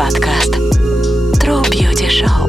Подкаст True Beauty Show.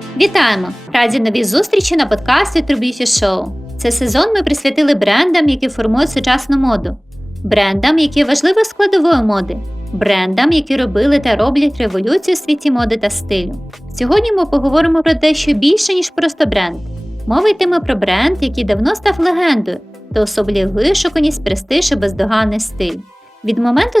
Вітаємо! Раді новій зустрічі на подкасті True Beauty Show. Цей сезон ми присвятили брендам, які формують сучасну моду, брендам, які є складовою моди, брендам, які робили та роблять революцію у світі моди та стилю. Сьогодні ми поговоримо про дещо більше, ніж просто бренд. Мова йтиме про бренд, який давно став легендою, та особлює вишуканість, престиж і бездоганний стиль. Від моменту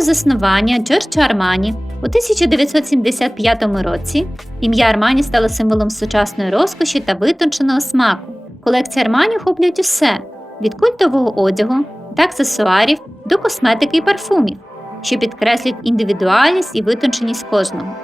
заснування Джорджо Армані у 1975 році ім'я Армані стало символом сучасної розкоші та витонченого смаку. Колекція Армані охоплюють усе від культового одягу та аксесуарів до косметики і парфумів, що підкреслюють індивідуальність і витонченість кожного.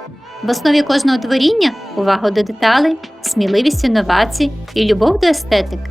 В основі кожного творіння увага до деталей, сміливість інновацій і любов до естетики.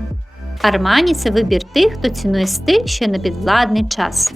Армані це вибір тих, хто цінує стиль, що не підвладний часу.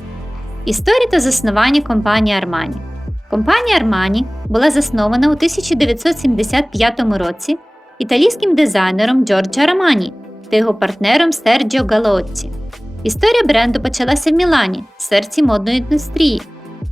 Історія та заснування компанії Армані. Компанія Армані була заснована у 1975 році італійським дизайнером Джорджо Армані та його партнером Серджіо Галоотті. Історія бренду почалася в Мілані, в серці модної індустрії,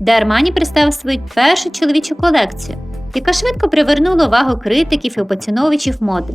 де Армані представив свою першу чоловічу колекцію, яка швидко привернула увагу критиків і поціновувачів моди.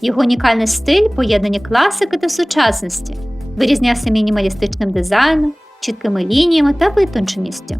Його унікальний стиль поєднання класики та сучасності, вирізнявся мінімалістичним дизайном, чіткими лініями та витонченістю.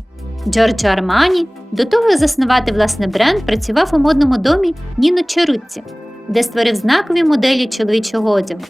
Джорджо Армані до того як заснувати власний бренд працював у модному домі Ніно Черуцці, де створив знакові моделі чоловічого одягу.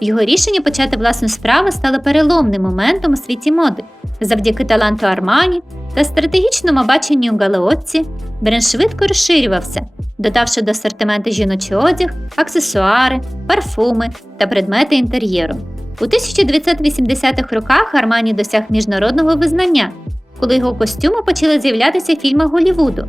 Його рішення почати власну справу стало переломним моментом у світі моди. Завдяки таланту Армані та стратегічному баченню Галеотці бренд швидко розширювався, додавши до асортименту жіночий одяг, аксесуари, парфуми та предмети інтер'єру. У 1980-х роках Армані досяг міжнародного визнання, коли його костюми почали з'являтися в фільмах Голлівуду,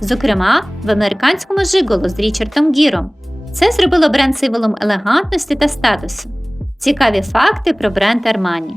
зокрема в американському жиголо з Річардом Гіром. Це зробило бренд символом елегантності та статусу. Цікаві факти про бренд Армані.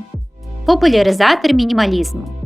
Популяризатор мінімалізму.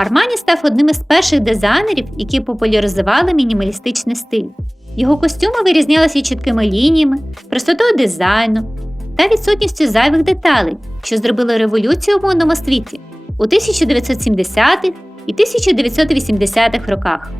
Армані став одним із перших дизайнерів, які популяризували мінімалістичний стиль. Його костюми вирізнялися чіткими лініями, простотою дизайну та відсутністю зайвих деталей, що зробили революцію в модному світі у 1970-х і 1980-х роках.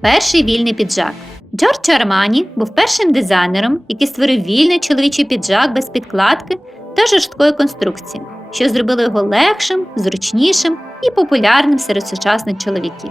Перший вільний піджак. Джордж Армані був першим дизайнером, який створив вільний чоловічий піджак без підкладки та жорсткої конструкції, що зробило його легшим, зручнішим і популярним серед сучасних чоловіків.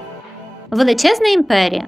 Величезна імперія.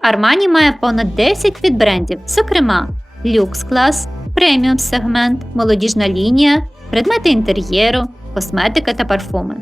Армані має понад 10 підбрендів, зокрема люкс клас, преміум сегмент, молодіжна лінія, предмети інтер'єру, косметика та парфуми.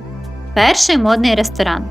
Перший модний ресторан.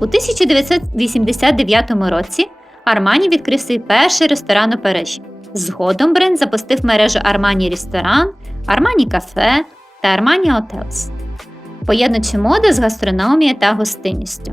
У 1989 році Армані відкрив свій перший ресторан у Парижі. Згодом бренд запустив мережу Армані Ресторан, Армані Кафе та Армані Hotels, поєднуючи моду з гастрономією та гостинністю.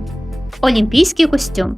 Олімпійські костюми.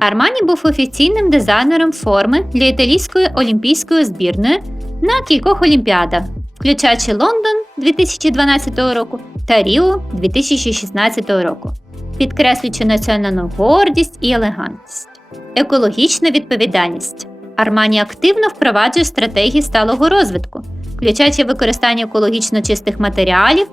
Армані був офіційним дизайнером форми для італійської олімпійської збірної на кількох олімпіадах, включаючи Лондон 2012 року та Ріо 2016 року, підкреслюючи національну гордість і елегантність. Екологічна відповідальність. Армані активно впроваджує стратегії сталого розвитку, включаючи використання екологічно чистих матеріалів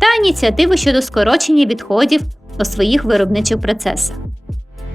та ініціативи щодо скорочення відходів у своїх виробничих процесах.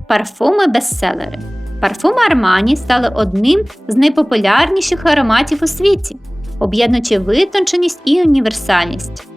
Парфуми бестселери. Парфуми Армані стали одним з найпопулярніших ароматів у світі, об'єднуючи витонченість і універсальність.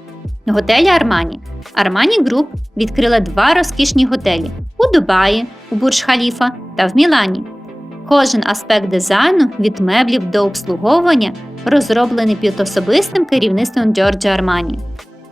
Готелі Армані. Армані Груп відкрила два розкішні готелі у Дубаї, у Бурж-Халіфа та в Мілані. Кожен аспект дизайну від меблів до обслуговування розроблений під особистим керівництвом Джорджа Армані.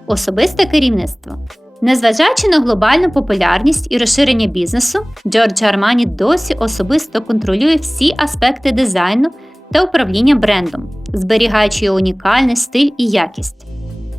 Особисте керівництво. Незважаючи на глобальну популярність і розширення бізнесу, Джорджо Армані досі особисто контролює всі аспекти дизайну та управління брендом, зберігаючи його унікальний стиль і якість.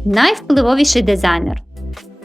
Найвпливовіший дизайнер.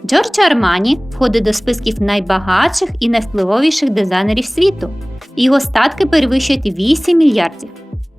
Джорджо Армані входить до списків найбагатших і найвпливовіших дизайнерів світу. Його статки перевищують 8 мільярдів.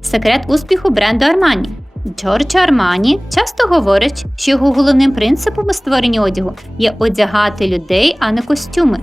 Секрет успіху бренду Армані. Джорджо Армані часто говорить, що його головним принципом у створенні одягу є одягати людей, а не костюми,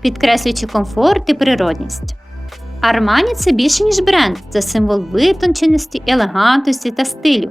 підкреслюючи комфорт і природність. Армані це більше, ніж бренд, це символ витонченості, елегантності та стилю.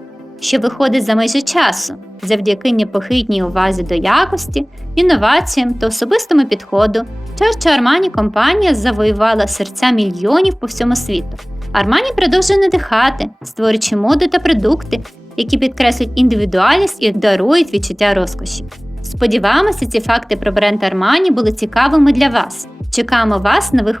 що виходить за межі часу завдяки непохитній увазі до якості, інноваціям та особистому підходу. Чорчо Армані компанія завоювала серця мільйонів по всьому світу. Армані продовжує надихати, створюючи моду та продукти, які підкреслюють індивідуальність і дарують відчуття розкоші. Сподіваємося, ці факти про бренд Армані були цікавими для вас. Чекаємо вас в нових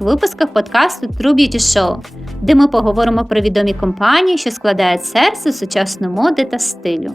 випусках подкасту True Beauty Show, де ми поговоримо про відомі компанії, що складають серце сучасної моди та стилю.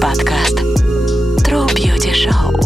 Подкаст True Beauty Show.